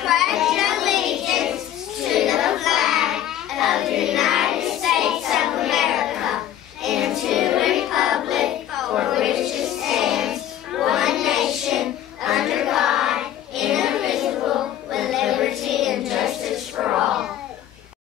pledge allegiance to the flag of the